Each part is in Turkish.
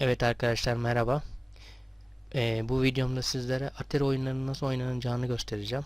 Evet arkadaşlar merhaba. Ee, bu videomda sizlere Atari oyunlarının nasıl oynanacağını göstereceğim.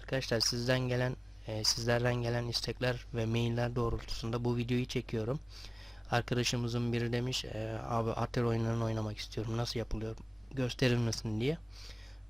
Arkadaşlar sizden gelen e, sizlerden gelen istekler ve mailler doğrultusunda bu videoyu çekiyorum. Arkadaşımızın biri demiş e, abi Atari oyunlarını oynamak istiyorum. Nasıl yapılıyor? Gösterir misin diye.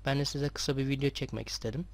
Ben de size kısa bir video çekmek istedim.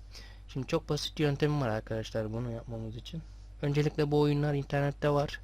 Şimdi çok basit yöntemim var arkadaşlar bunu yapmamız için. Öncelikle bu oyunlar internette var.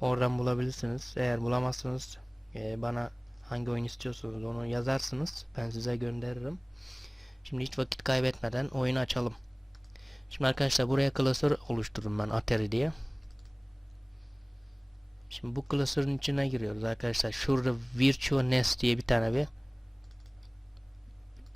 Oradan bulabilirsiniz. Eğer bulamazsanız e, bana hangi oyun istiyorsanız onu yazarsınız. Ben size gönderirim. Şimdi hiç vakit kaybetmeden oyunu açalım. Şimdi arkadaşlar buraya klasör oluştururum ben Atari diye. Şimdi bu klasörün içine giriyoruz arkadaşlar. Şurada Virtual NES diye bir tane bir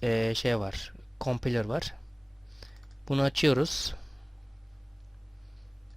e, şey var. Compiler var. Bunu açıyoruz.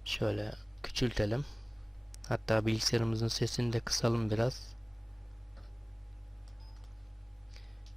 Şöyle küçültelim. Hatta bilgisayarımızın sesini de kısalım biraz.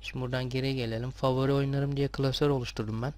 Şimdi buradan geri gelelim. Favori oyunlarım diye klasör oluşturdum ben.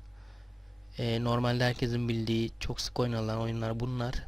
Ee, normalde herkesin bildiği çok sık oynanılan oyunlar bunlar.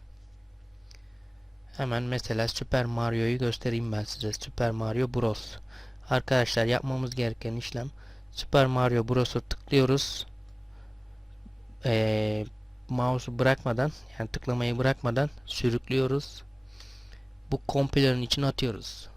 Hemen mesela Super Mario'yu göstereyim ben size. Super Mario Bros. Arkadaşlar yapmamız gereken işlem Super Mario Bros'u tıklıyoruz. Ee, mouse'u bırakmadan yani tıklamayı bırakmadan sürüklüyoruz. Bu compiler'ın içine atıyoruz.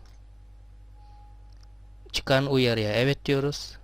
Çıkan uyarıya evet diyoruz.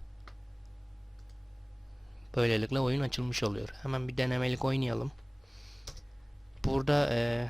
Böylelikle oyun açılmış oluyor. Hemen bir denemelik oynayalım. Burada e,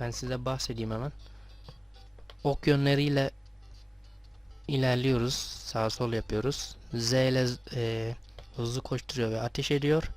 ben size bahsedeyim hemen. Ok yönleriyle ilerliyoruz. Sağ sol yapıyoruz. Z ile e, hızlı koşturuyor ve ateş ediyor.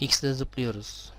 X ile zıplıyoruz.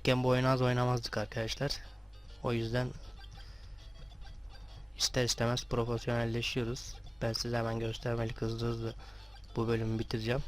Küçükken bu oyunu az oynamazdık arkadaşlar. O yüzden ister istemez profesyonelleşiyoruz. Ben size hemen göstermelik hızlı hızlı bu bölümü bitireceğim.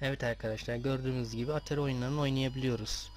Evet arkadaşlar gördüğünüz gibi Atari oyunlarını oynayabiliyoruz.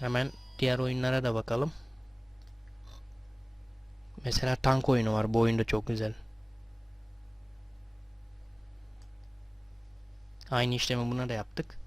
Hemen diğer oyunlara da bakalım. Mesela tank oyunu var. Bu oyun da çok güzel. Aynı işlemi buna da yaptık.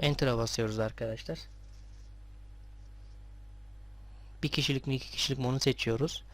Enter'a basıyoruz arkadaşlar. Bir kişilik mi iki kişilik mi onu seçiyoruz.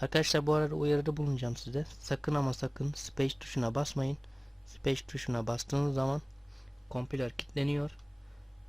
Arkadaşlar bu arada uyarıda bulunacağım size. Sakın ama sakın space tuşuna basmayın. Space tuşuna bastığınız zaman compiler kilitleniyor.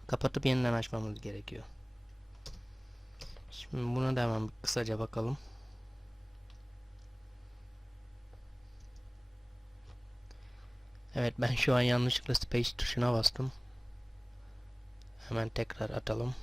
Kapatıp yeniden açmamız gerekiyor. Şimdi buna da hemen kısaca bakalım. Evet ben şu an yanlışlıkla space tuşuna bastım. Hemen tekrar atalım.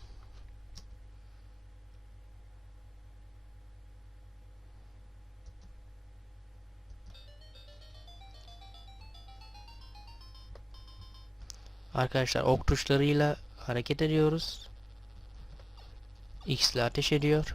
Arkadaşlar ok tuşlarıyla hareket ediyoruz. X ile ateş ediyor.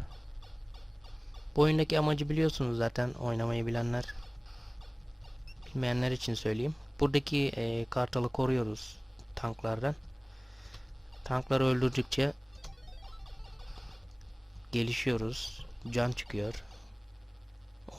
Bu oyundaki amacı biliyorsunuz zaten oynamayı bilenler. Bilmeyenler için söyleyeyim. Buradaki e, kartalı koruyoruz tanklardan. Tankları öldürdükçe gelişiyoruz. Can çıkıyor.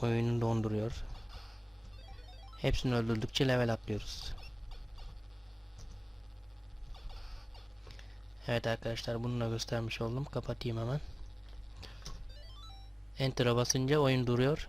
Oyunu donduruyor. Hepsini öldürdükçe level atlıyoruz. Evet arkadaşlar bunu da göstermiş oldum. Kapatayım hemen. Enter'a basınca oyun duruyor.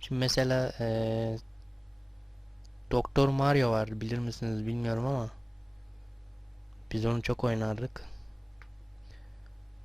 Şimdi mesela ee, Doktor Mario var bilir misiniz bilmiyorum ama biz onu çok oynardık.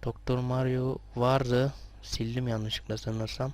Doktor Mario vardı. Sildim yanlışlıkla sanırsam.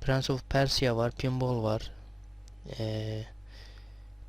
Prince of Persia var. Pinball var. Ee,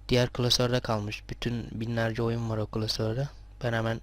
diğer klasörde kalmış. Bütün binlerce oyun var o klasörde. Ben hemen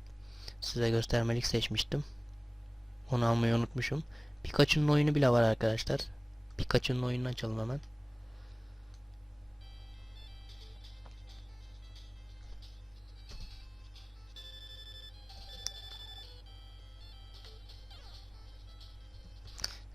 size göstermelik seçmiştim. Onu almayı unutmuşum. Pikachu'nun oyunu bile var arkadaşlar. Pikachu'nun oyununu açalım hemen.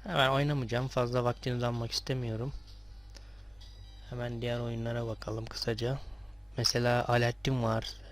Hemen oynamayacağım. Fazla vaktinizi almak istemiyorum. Hemen diğer oyunlara bakalım kısaca. Mesela Aladdin var.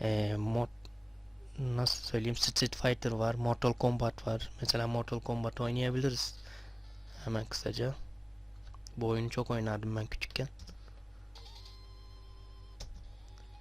Ee, mod nasıl söyleyeyim Street Fighter var. Mortal Kombat var. Mesela Mortal Kombat oynayabiliriz. Hemen kısaca. Bu oyunu çok oynardım ben küçükken.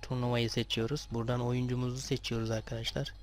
Turnuvayı seçiyoruz. Buradan oyuncumuzu seçiyoruz arkadaşlar.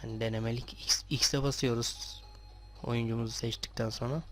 Hemen denemelik X'e basıyoruz. Oyuncumuzu seçtikten sonra.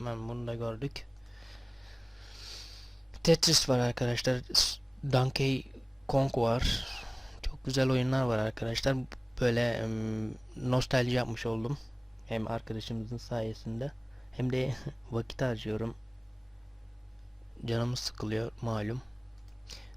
Hemen bunu da gördük. Tetris var arkadaşlar. Donkey Kong var. Çok güzel oyunlar var arkadaşlar. Böyle nostalji yapmış oldum. Hem arkadaşımızın sayesinde hem de vakit harcıyorum. Canımız sıkılıyor malum.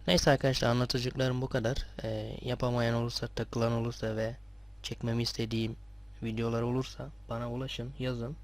Neyse arkadaşlar anlatacaklarım bu kadar. Ee, yapamayan olursa, takılan olursa ve çekmemi istediğim videolar olursa bana ulaşın, yazın.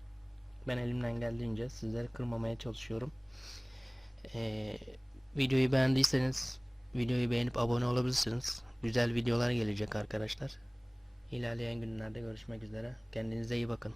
Ben elimden geldiğince sizleri kırmamaya çalışıyorum. Ee, videoyu beğendiyseniz videoyu beğenip abone olabilirsiniz. Güzel videolar gelecek arkadaşlar. İlerleyen günlerde görüşmek üzere. Kendinize iyi bakın.